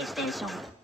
PlayStation